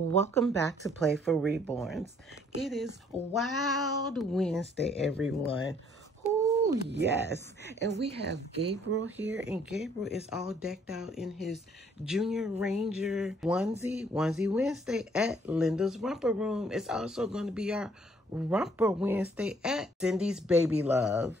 Welcome back to Playful Reborns. It is Wild Wednesday, everyone. Oh, yes. And we have Gabriel here, and Gabriel is all decked out in his Junior Ranger onesie, Onesie Wednesday at Linda's Romper Room. It's also going to be our Romper Wednesday at Cindy's Baby Love.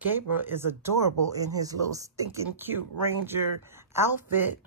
Gabriel is adorable in his little stinking cute ranger outfit.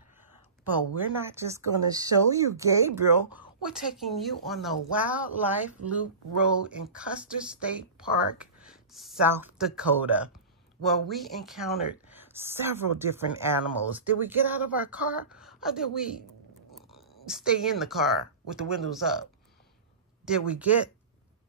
But we're not just going to show you Gabriel. We're taking you on the Wildlife Loop Road in Custer State Park, South Dakota, where we encountered several different animals. Did we get out of our car or did we stay in the car with the windows up? Did we get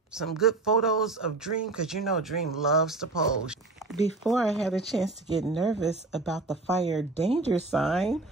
some good photos of Dream? Because you know Dream loves to pose. Before I had a chance to get nervous about the fire danger sign,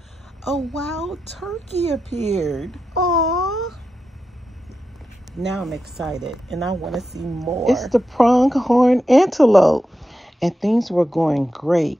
a wild turkey appeared. Aww. Now I'm excited and I want to see more. It's the pronghorn antelope. And things were going great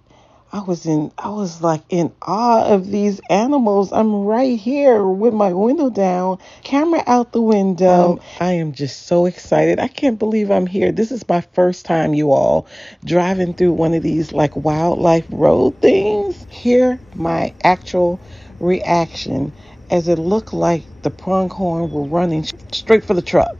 I was in I was like in awe of these animals. I'm right here with my window down, camera out the window. Um, I am just so excited. I can't believe I'm here. This is my first time you all driving through one of these like wildlife road things. Hear my actual reaction as it looked like the pronghorn were running straight for the truck.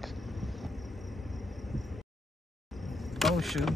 Oh shoot.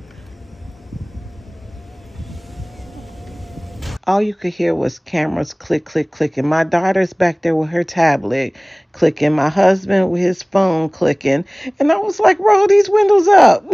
All you could hear was cameras click, click, clicking. My daughter's back there with her tablet clicking. My husband with his phone clicking. And I was like, roll these windows up.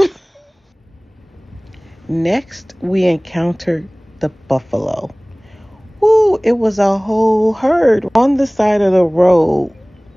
Next, we encountered the buffalo. Woo, it was a whole herd on the side of the road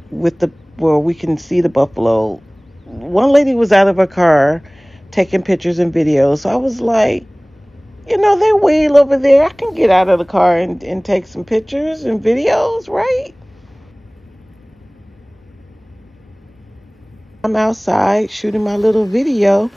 with the where we can see the buffalo. One lady was out of her car taking pictures and videos. So I was like, you know, they're way over there. I can get out of the car and, and take some pictures and videos, right? I'm outside shooting my little video,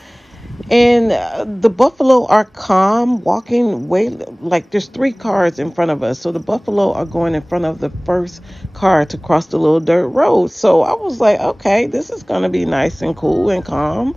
and uh, the buffalo are calm, walking way like there's three cars in front of us. So the buffalo are going in front of the first car to cross the little dirt road. So I was like, okay, this is gonna be nice and cool and calm,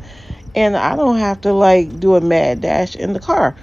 and I don't have to like do a mad dash in the car.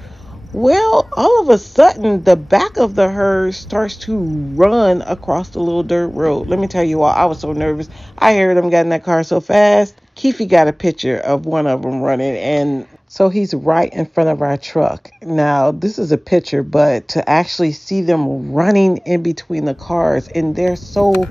Well, all of a sudden, the back of the herd starts to run across the little dirt road. Let me tell you all, I was so nervous. I heard them get in that car so fast. Keefe got a picture of one of them running, and so he's right in front of our truck. Now, this is a picture, but to actually see them running in between the cars, and they're so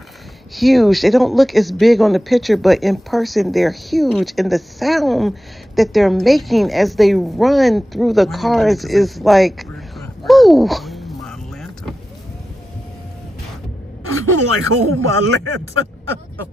huge. They don't look as big on the picture, but in person, they're huge. And the sound that they're making as they run through the cars is like, whoo. Oh, like, oh my lantern. oh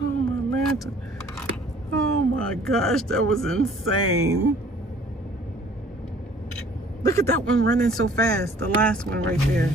my lantern. Oh my gosh, that was insane. Look at that one running so fast. The last one right there.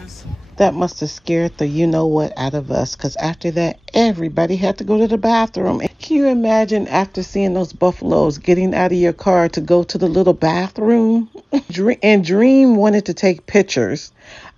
Goodness. That must have scared the you know what out of us because after that, everybody had to go to the bathroom. Can you imagine after seeing those buffaloes getting out of your car to go to the little bathroom? and Dream wanted to take pictures.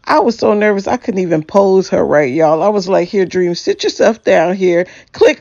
I was so nervous I couldn't even pose her right, y'all. I was like, here, Dream, sit yourself down here. Click,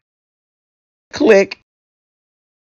click,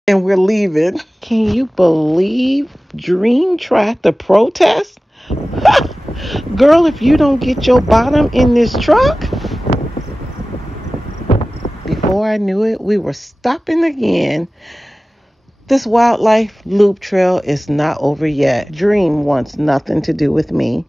and we're leaving. Can you believe Dream tried to protest? Girl, if you don't get your bottom in this truck. Before I knew it, we were stopping again. This wildlife loop trail is not over yet. Dream wants nothing to do with me.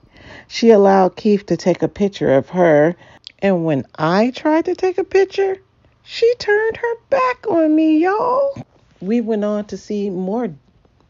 She allowed Keefe to take a picture of her, and when I tried to take a picture, she turned her back on me, y'all. We went on to see more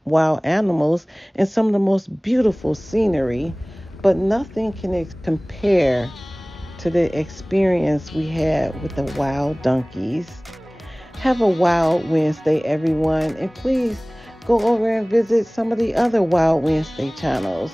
wild animals and some of the most beautiful scenery, but nothing can compare to the experience we had with the wild donkeys. Have a wild Wednesday, everyone, and please go over and visit some of the other Wild Wednesday channels.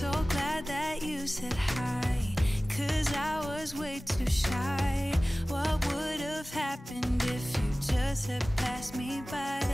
So glad that you said hi. Cause I was way too shy. What would have happened if you just had passed me by?